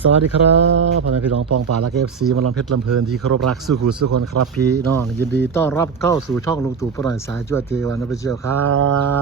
สวัสดีครับพ่อแม่พี่น้องปองป่าและเอฟซีมาลำเพชรลำเพลินที่เคารพรักสู้ขู่สู้คนครับพี่น้องยินดีต้อนรับเข้าสู่ช่องลุงตู่ปน่อยสายจวดเจวันนับเชียวครั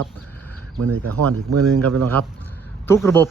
บมือนี้กับห้อนอีกมือหนึงครับพี่น้องครับ ทุกระบบ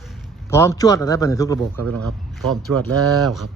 พร้อมจวดอะไรไปในทุกระบบครับพี่น้องครับ พร้อมจวดแล้วครับ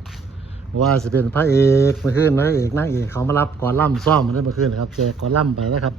ว่าจะเป็นพระเอกมื่อคืนพระเอกนางเอกเขามารับก่อนล่ำซ่อมมาได้มื่อคืนครับแจกก่อนล่ำไปนะครับ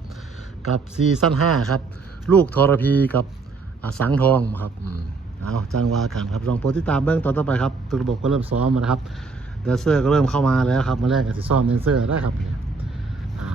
กับซีซั่น5ครับ ลูกทรพีกับสังทองครับอืม เอาจังวากันครับลองโปรติดตามเบื้องตอนต่อไปครับตัวระบบก็เริ่มซ้อมนะครับแดนเซอร์ก็เริ่มเข้ามาแล้วครับมาแรกกับสิซ้อมแดนเซอร์ได้ครับอ่า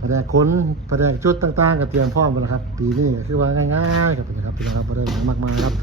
ประแดกค้นประแดกชุดต่างๆก็เตรียมพร้อมไปแล้วครับ ปีนี้คือว่าง่ายๆครับนะครับพี่น้องครับประเด็นมากมายครับ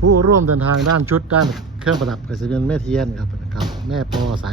ผู้ร่วมเดินทางด้านชุดด้านเครื่องประดับก็จะเป็นแม่เทียนครับครับแม่ปอใส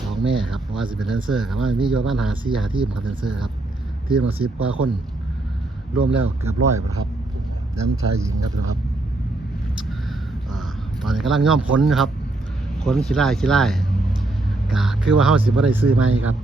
สองแม่ครับว่าจะเป็นแดนเซอร์ครับว่ามีโยบ้านหาซีหาที่ครับแดนเซอร์ครับที่มาสิบกว่าคนร่วมแล้วเกือบร้อยครับ แดนชายหญิงครับนะครับอตอนนี้กำลังย่อมขนนะครับขนขี้ไล่ขี้ไล่กะคือว่าเฮาสิบ่ได้ซื้อไหมครับ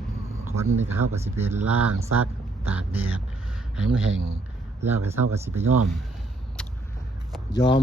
ขนนี่ก็เฮาก็สิเป็นล่างซักตากแดดให้มันแห้งแล้วก็เฮาก็สิไปย้อมย้อม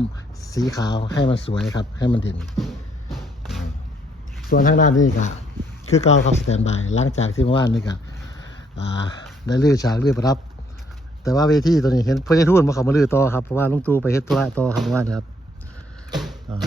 สีขาวให้มันสวยครับ ให้มันเด่นอืมส่วนทางด้านนี้ก็คือเก่าครับสแตนบายหลังจากที่เมื่อวานนี่ก็ได้ลื้อฉากลื้อประดับ แต่ว่าเวทีตัวนี้เห็นพญทูตมาเขามาลื้อต่อครับเพราะว่าลุงตู่ไปเฮ็ดธุระต่อครับเมื่อวานนะครับอ่า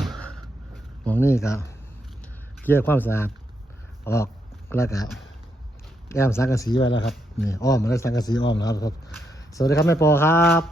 หมองนี่ก็เกลี่ยร์ความสะอาดออกแล้วก็แอมสังกะสีไว้แล้วครับนี่อ้อมมาได้สังกะสีอ้อมแล้วครับ สวัสดีครับแม่ปอครับ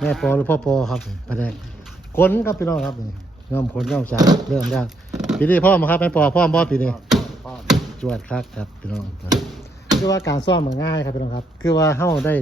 แม่ปอหรือพ่อปอครับแผนกขนครับพี่น้องครับนี่ย่อมขนย่อมฉากเริ่มยากปีนี้พ่อมาครับแม่ปอพ่อมพ่อปีนี้จวดครับครับพี่น้องครับคือว่าการซ่อมมันง่ายครับพี่น้องครับ คือว่าเฮาได้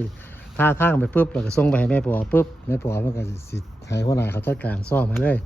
ท่าทางไปปุ๊บแล้วก็ส่งไปให้แม่ปอปุ๊บแม่ปอมันก็สิสิให้หัวหน้าเขาจัดการซ่อมให้เลย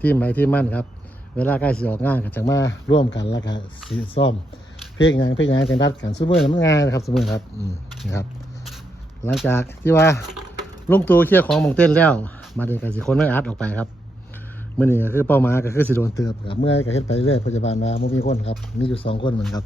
ที่ไหนที่มั่นครับ เวลาใกล้สิออกงานก็จะมาร่วมกันแล้วก็สิซ่อม เพลงยังเพลงยังจังดัดกันซุมื้อนมันง่ายนะครับซุมื้อครับอืมนะครับ หลังจากที่ว่าลุงตูเคลียร์ของมองเต้นแล้ว มาเดินกันสิคนไม่อัดออกไปครับเมื่อนี้ก็คือเป้าหมายก็คือสิโดนเตือบครับเมื่อยก็เฮ็ดไปเรื่อยพยาบาลมาบ่มีคนครับ มีอยู่สองคนเหมือนครับ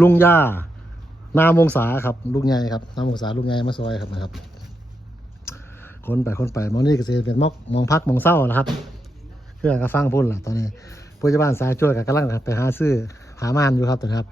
ลุงย่า นามวงศาครับลุงใหญ่ครับนามวงศาลุงใหญ่มาซอยครับนะครับคนไปคนไปมองนี่ก็สิเป็นมอกมองพักมองเศร้านะครับเพื่อนก็ฟังพุ่นล่ะตอนนี้พยาบาลสายช่วยกับกำลังไปหาซื้อผาม่านอยู่ครับตอนนี้ครับ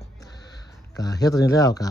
ก็เฮ็ดตัวนี้แล้วก็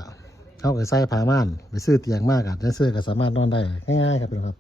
เขาก็ใส่ผาม่าน ไปซื้อเตียงมากกับได้ซื้อก็สามารถนอนได้ง่ายๆครับพี่น้องครับ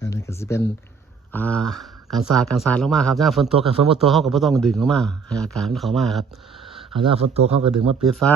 อันนี้ก็สิเป็นอ่าการสาดการสาดลงมาครับย่าฝนตกกันฝนบ่ตกเขาก็บ่ต้องดึงลงมาให้อากาศมันเข้ามาครับหาย่าฝนตกเขาก็ดึงมาปิดซะ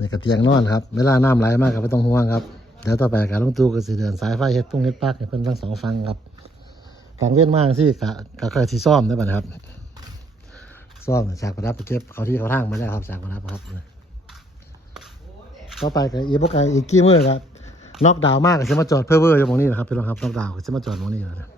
นี่ก็เตียงนอนครับ เวลาน้ำไหลมากก็ไม่ต้องห่วงครับ เดี๋ยวต่อไปการลงตู้ก็สิเดินสายไฟเฮ็ดปุ้งเฮ็ดปักให้เพิ่นทั้งสองฟังครับกลางเว้นมากสิกะก็เคยที่ซ่อมได้ป่ะครับ ซ่อมฉากประดับไปเก็บเขาที่เขาทางมาแล้วครับฉากประดับครับต่อไปก็อีกพวกอีกกี่มื้อครับน็อกดาวน์มากก็จะมาจอดเพื่อเวอร์อยู่ตรงนี้นะครับพี่น้องครับน็อกดาวน์ก็จะมาจอดตรงนี้นะ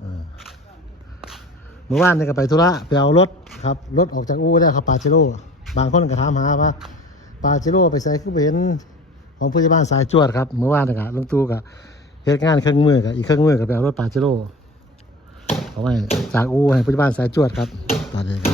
เออเมื่อวานนี่ก็ไปธุระไปเอารถครับรถออกจากอู่แล้วครับปาเจโร่บางคนก็ถามหาว่า ปาเจโร่ไปใส่คือไปเห็นของผู้ใหญ่บ้านสายจวดครับเมื่อวานนี่ก็ลุงตู่ก็เฮ็ดงานเครื่องมือกับอีกเครื่องมือกับไปเอารถปาเจโร่เอาไว้จากอูให้ผู้ใหญ่บ้านสายจวดครับตอนนี้ก็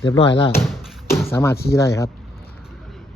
เรียบร้อยแล้วสามารถขี่ได้ครับ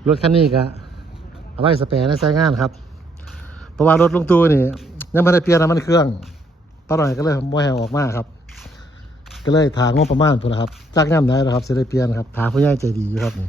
รถคันนี้ก็เอาไว้สแปรในใช้งานครับเพราะว่ารถลุงตู่นี่ยังไม่ได้เปลี่ยนน้ำมันเครื่องป้าหน่อยก็เลยบ่ให้ออกมาครับ ก็เลยถางงบประมาณพุ่นนะครับจากย่ำได้นะครับสิได้เปลี่ยนครับถางผู้ใหญ่ใจดีอยู่ครับนี่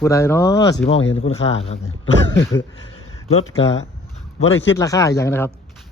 ผู้ใดเนาะสิมองเห็นคุณค่าครับรถก็บ่ได้คิดราคาอย่างนะครับ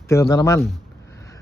เติมน้ำมัน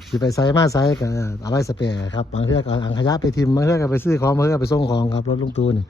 สิไปใส่มาใส่ก็เอาไว้สเปรย์ครับบางเทื่อก็เอาอังขยะไปทิมบางเทื่อก็ไปซื้อของบางเทื่อก็ไปส่งของครับรถลุงตูนี่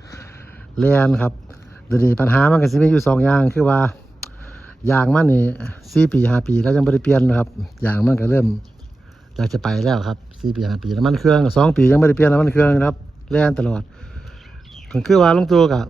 แลนครับเดี๋ยวนี้ปัญหามันก็สิมีอยู่สองอย่างคือว่ายางมันนี่สี่ปีห้าปีแล้วยังไม่ได้เปลี่ยนนะครับยางมันก็เริ่มอยากจะไปแล้วครับสี่ปีห้าปีน้ำมันเครื่องสองปียังไม่ได้เปลี่ยนน้ำมันเครื่องนะครับแล่นตลอดก็คือว่าลงตัวกับ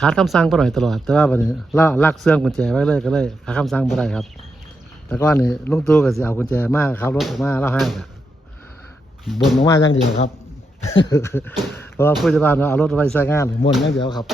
ขาดคำสั่งไปหน่อยตลอด แต่ว่าวันนี้เราลักเสื่องกุญแจไว้เลยก็เลยขาดคำสั่งไปได้ครับ แต่ก็นี่ลุงตู่ก็สิเอากุญแจมากขับรถออกมาเล่าให้กับบนออกมาอย่างเดียวครับ เพราะว่าผู้จัดการว่าเอารถไปใช้งานมุนอย่างเดียวครับ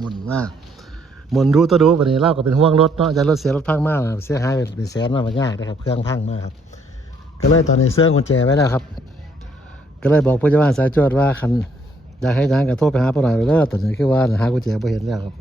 มุนมากมุนดูตัวดูวันนี้เล่าก็เป็นห่วงรถเนาะจะรถเสียรถพังมากเสียหายเป็นเป็นแสนมากมันยากนะครับ เครื่องพังมากครับ ก็เลยตอนนี้เสื่องกุญแจไว้แล้วครับ ก็เลยบอกผู้จัดการสายจวดว่าคัน อยากให้นางกระโทษไปหาปหน่อยเลยตอนนี้คือว่าหากุญแจไม่เห็นแล้วครับ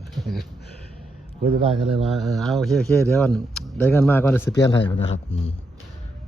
ผู้จัดการก็เลยว่าเออเอาโอเคโอเคเดี๋ยวก่อนได้เงินมากก็จะเปลี่ยนให้นะครับ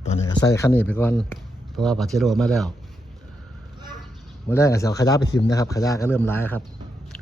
ตอนนี้ก็ใส่คันนี้ไปก่อนเพราะว่าปาเจโร่มาแล้วเมื่อแรกก็เสียวขยะไปทิมนะครับขยะก็เริ่มร้ายครับ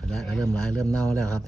ขยะก็เริ่มร้ายเริ่มเน่าแล้วครับ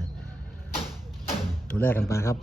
ตัวแรกกันไปครับ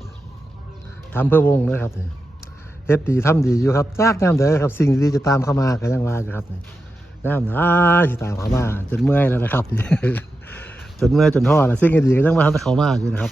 ทำเพื่อวงเลยครับเฮ็ดดีทำดีอยู่ครับจากน้ำเด้ครับ สิ่งดีจะตามเข้ามาก็ยังว่าอยู่ครับเนี่ย น้ำได้ที่ตามเข้ามาจนเมื่อยแล้วนะครับ จนเมื่อยจนท้อแล้วสิ่งดีก็ยังมาทำเขามาอยู่นะครับ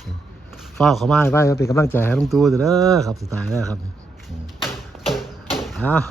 ฝ้าเขามาไว้ก็เป็นกำลังใจให้ลุงตู่เด้อครับสุดท้ายแล้วครับอ้าว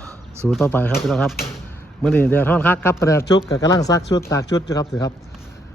สู่ต่อไปครับพี่น้องครับเมื่อนี้เดียท่อนคักครับแผนจุกกับกำลังซักชุดตากชุดอยู่ครับสิครับ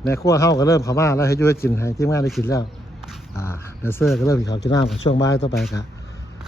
ในครัวเฮาก็เริ่มเขามาแล้วให้ยุ่ให้กินให้ทีมงานได้กินแล้วอ่าเดนเซอร์ก็เริ่มกินข้ากินน้ำกับช่วงบ่ายต่อไปครับ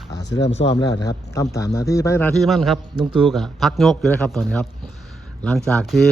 อ่าเริ่มซ้อมแล้วนะครับตามตามนาที่ไปนาที่มั่นครับลุงตูกับพักยกอยู่เลยครับตอนนี้ครับ หลังจากที่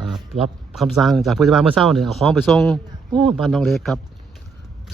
อ่ารับคำสั่งจากผู้จัดการเมื่อเช้าเนี่ยเอาของไปส่งโอ้บ้านน้องเล็กครับ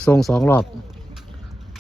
ส่งสองรอบ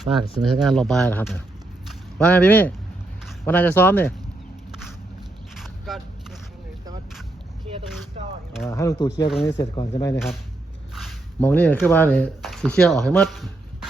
มากจะไม่ใช่งานรอบบ่ายนะครับเนี่ยว่าไงพี่มี่วันไหนจะซ้อมเนี่ยก็แต่ว่าเคลียร์ตรงนี้ก่อนอ่าให้ลุงตู่เคลียร์ตรงนี้เสร็จก่อนใช่ไหมนะครับมองนี่คือว่าเนี่ยสีเคลียร์ออกให้หมด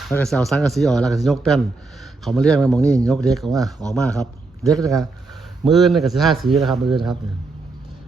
แล้วก็จะเอาสังกะสีออกแล้วก็จะยกแป้นเขามาเรียกมามองนี่ยกเด็กออกมาออกมาครับเด็กนะครับ มือนี่กับสีท่าสีนะครับ มือนะครับ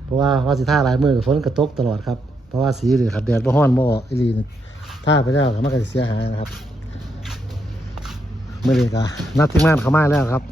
เพราะว่าว่าสีท่าหลายมือฝนกระตกตลอดครับเพราะว่าสีหรือขัดแดดบ่ฮ้อนบ่ออกอีลีท่าไปแล้วมันก็จะเสียหายนะครับเมื่อนี้ก็นัดทีมงานเขามาแล้วครับ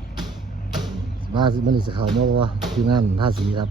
ว่ามันนี่จะเข้ามาว่าทีมงานท่าสีครับ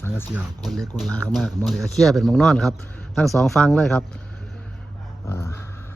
สังกะสีออกคนเล็กคนลาเขามากมองเด็กเชี่ยเป็นมองนอนครับ ทั้งสองฟังเลยครับ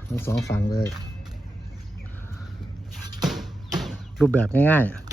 ทั้งสองฟังเลย รูปแบบง่ายๆ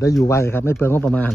ได้อยู่ไวครับ ไม่เปลืองงบประมาณ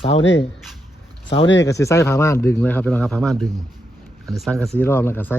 เสานี่เสานี่ก็สิใส่ผ้าม่านดึงเลยครับพี่น้องครับผ้าม่านดึง อันนี้สร้างกระสีรอบแล้วก็ใส่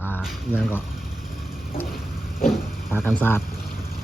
อ่าอหยังก็ผ้ากันสาด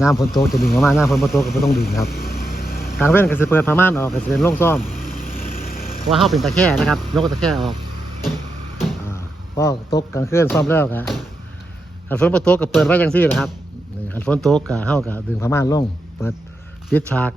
น้ำฝนตกจะดึงออกมาน้ำฝนบ่ตกก็ไม่ต้องดึงครับกลางเว้นก็สิเปิดผ้าม่านออกก็สิเป็นโล่งซ่อมเพราะว่าเฮาเป็นตะแคร่นะครับยกตะแคร่ออกอ่าพอตกกลางคืนซ่อมแล้วก็ขันฝนประตูก็เปิดไว้จังซี่นะครับ นี่ขันฝนตกก็เฮาก็ดึงผ้าม่านลงเปิดปิดฉาก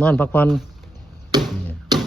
นอนพักผ่อน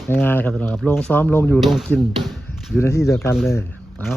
ง่ายๆครับพี่น้องครับลงซ้อมลงอยู่ลงกิน อยู่ในที่เดียวกันเลยเอา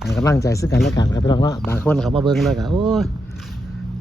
ให้กำลังใจซึ่งกันและกันครับพี่น้องเนาะบางคนเขามาเบิ่งแล้วก็โอ้ย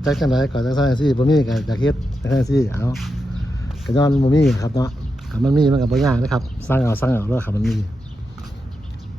จักจังไดก่อนจังซั่นซี่บ่มีก็อยากเฮ็ดจังซั่ซี่เอาก็ย้อนบ่มีครับเนาะถ้ามันมีมันก็บ่ยากนะครับ สร้างเอาสร้างเอาแล้วครับมันมี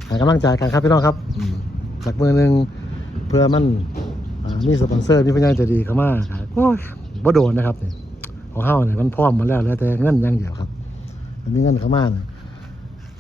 ให้กำลังใจกันครับพี่น้องครับจากมือหนึ่งเพื่อมันอ่า มีสปอนเซอร์มีพยานจะดีเข้ามาครับโอ้ยบ่โดนนะครับเนี่ยของเฮาเนี่ยมันพร้อมมาแล้วแล้วแต่เงินอย่างเดียวครับมันมีเงินเข้ามาเนี่ย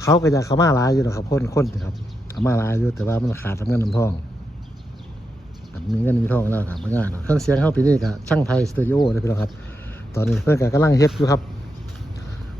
เขาก็อยากเข้ามาหลายอยู่หรอกครับคนคนนะครับเข้ามาหลายอยู่แต่ว่ามันขาดทำเงินน้ำทองครับมีเงินมีทองแล้วครับมันง่ายเนาะเครื่องเสียงเข้าปีนี้กับช่างไทยสตูดิโอได้พี่น้องครับ ตอนนี้เพื่อนก็กำลังเฮ็ดอยู่ครับ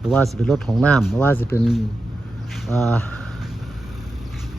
หรือว่าสิเป็นรถของน้ำหรือว่าสิเป็น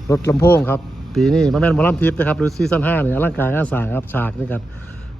รถลำโพงครับ ปีนี้มาแม่นหมอลัมทิพย์นะครับหรือซีซั่นห้าเนี่ยอลังการงานสร้างครับฉากนี่กัน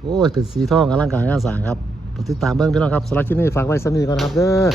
โอ้ยเป็นสีทองอลังการงานสร้างครับกดติดตามเบิ้งพี่น้องครับสำหรับที่นี่ฝากไว้สักนิดก่อนนะครับเด้อ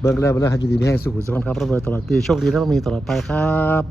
เบิ้งแล้วเบิ้งแล้วให้ยินดีมีแห้งสุขุมสุขครับระเบิดตลอดปีโชคดีและมีตลอดไปครับ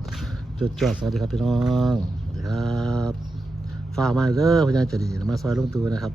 จดจอดสวัสดีครับพี่น้องสวัสดีครับฝากมาเด้อพญาจะดีมาซอยลงตัวนะครับ